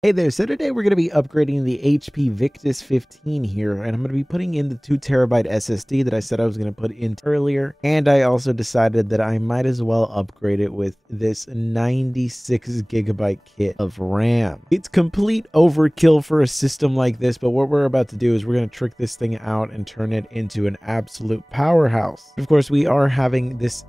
Hey there, so today we're going to be upgrading the HP Victus 15 here, and I'm going to be putting in the 2 terabyte SSD that I said I was going to put in earlier, and I also decided that I might as well upgrade it with this 96 gigabyte kit of RAM. It's complete overkill for a system like this, but what we're about to do is we're going to trick this thing out and turn it into an absolute powerhouse. Of course, we are having this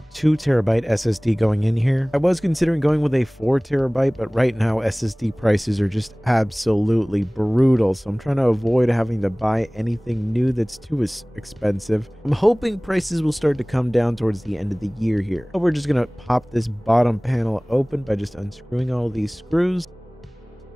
2 terabyte SSD going in here. I was considering going with a 4 terabyte, but right now SSD prices are just just absolutely brutal. So I'm trying to avoid having to buy anything new that's too expensive. I'm hoping prices will start to come down towards the end of the year here. We're just going to pop this bottom panel open by just unscrewing all these screws.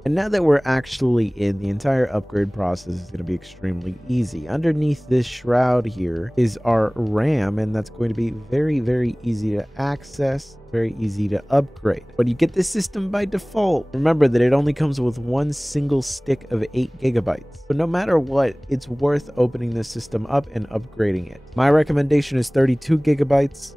And now that we're actually in, the entire upgrade process is going to be extremely easy. Underneath this shroud here is our RAM, and that's going to be very, very easy to access very easy to upgrade. But you get this system by default. Remember that it only comes with one single stick of 8 gigabytes. But no matter what, it's worth opening the system up and upgrading it. My recommendation is 32 gigabytes.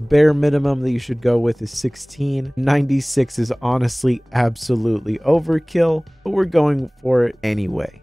Bare minimum that you should go with is 16. 96 is honestly absolutely overkill, but we're going for it anyway.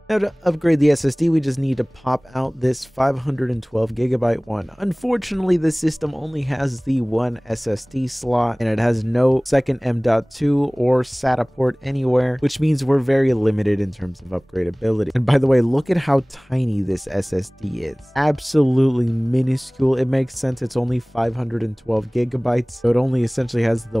Now to upgrade the SSD, we just need to pop out this 512 gigabyte one. Unfortunately, the system only has the one SSD slot and it has no second M.2 or SATA port anywhere, which means we're very limited in terms of upgradability. And by the way, look at how tiny this SSD is. Absolutely minuscule. It makes sense. It's only 512 gigabytes, so it only essentially has the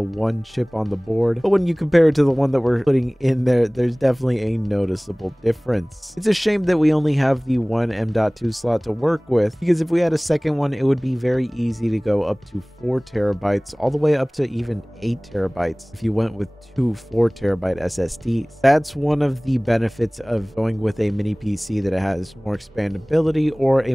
one chip on the board. But when you compare it to the one that we're putting in there, there's definitely a noticeable difference. It's a shame that we only have the one M.2 slot to work with, because if we had a second one, it would be very easy to go up to 4 terabytes, all the way up to even 8 terabytes if you went with two 4 terabyte SSDs. That's one of the benefits of going with a mini PC that has more expandability or a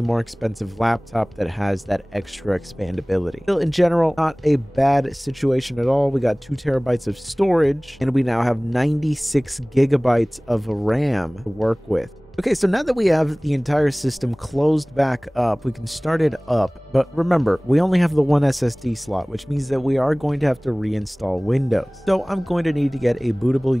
more expensive laptop that has that extra expandability. Still, in general, not a bad situation at all. We got 2 terabytes of storage, and we now have 96 gigabytes of RAM to work with with. Okay, so now that we have the entire system closed back up, we can start it up. But remember, we only have the one SSD slot, which means that we are going to have to reinstall Windows. So I'm going to need to get a bootable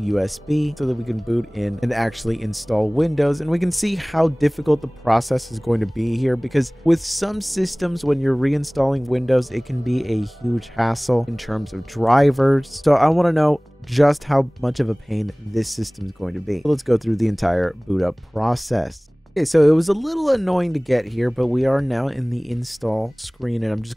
USB so that we can boot in and actually install Windows. And we can see how difficult the process is going to be here because with some systems, when you're reinstalling Windows, it can be a huge hassle in terms of drivers. So I want to know just how much of a pain this system is going to be. let's go through the entire boot up process. Okay, so it was a little annoying to get here, but we are now in the install screen, and I'm just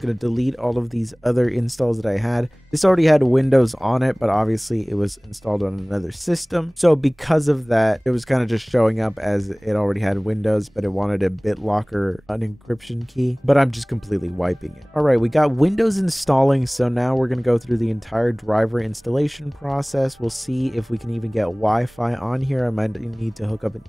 going to delete all of these other installs that I had. This already had Windows on it, but obviously it was installed on another system. So because of that, it was kind of just showing up as it already had Windows, but it wanted a BitLocker unencryption key, but I'm just completely wiping it. All right, we got Windows installing, so now we're going to go through the entire driver installation process. We'll see if we can even get Wi-Fi on here. I might need to hook up an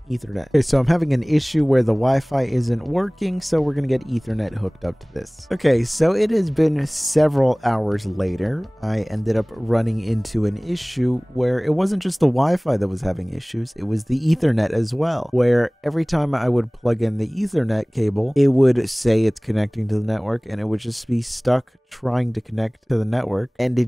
Ethernet. Okay, so I'm having an issue issue where the Wi-Fi isn't working, so we're to get Ethernet hooked up to this. Okay, so it has been several hours later. I ended up running into an issue where it wasn't just the Wi-Fi that was having issues, it was the Ethernet as well, where every time I would plug in the Ethernet cable, it would say it's connecting to the network and it would just be stuck trying to connect to the network and it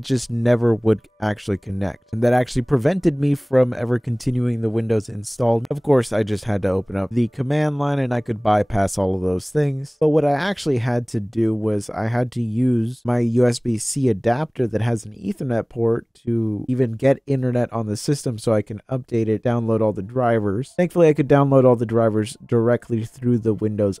just never would actually connect. And that actually prevented me from ever continuing the Windows install. Of course, I just had to open up the command line and I could bypass all of those things. But what I actually had to do was I had to use my USB-C adapter that has an ethernet port to even get internet on the system so I can update it, download all the drivers. Thankfully, I could download all the drivers directly through the Windows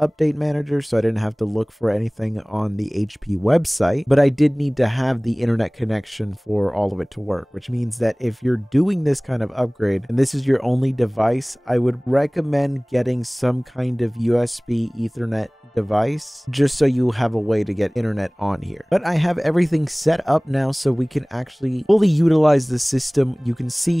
Update Manager so I didn't have to look for anything on the HP website website, but I did need to have the internet connection for all of it to work, which means that if you're doing this kind of upgrade and this is your only device, I would recommend getting some kind of USB Ethernet device just so you have a way to get internet on here. But I have everything set up now so we can actually fully utilize the system. You can see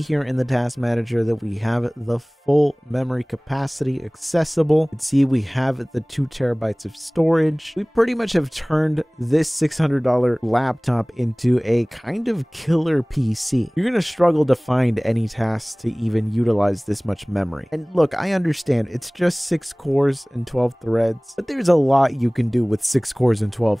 here in the task manager that we have the full memory capacity accessible. You can see we have the two terabytes of storage. We pretty much have turned this $600 laptop into a kind of killer PC. You're going to struggle to find any tasks to even utilize this much memory. And look, I understand it's just six cores and 12 threads, but there's there's a lot you can do with 6 cores and 12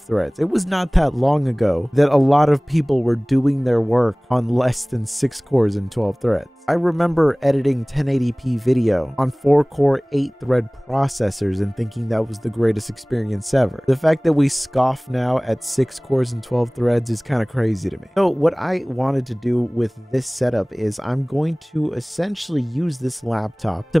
threads. It was not that long ago that a lot of people were doing their work on less than 6 cores and 12 threads. I remember editing 1080p video on 4 core 8 thread processors and thinking that was the greatest experience ever. The fact that we scoff now at 6 cores and 12 threads is kind of crazy to me. So what I wanted to do with this setup is I'm going to essentially use this laptop to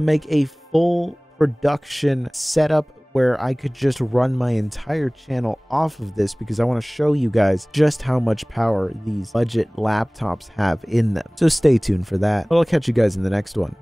make a full production setup where I could just run my entire channel off of this because I want to show you guys just how much power these budget laptops have in them. So stay tuned for that. But I'll catch you guys in the next one.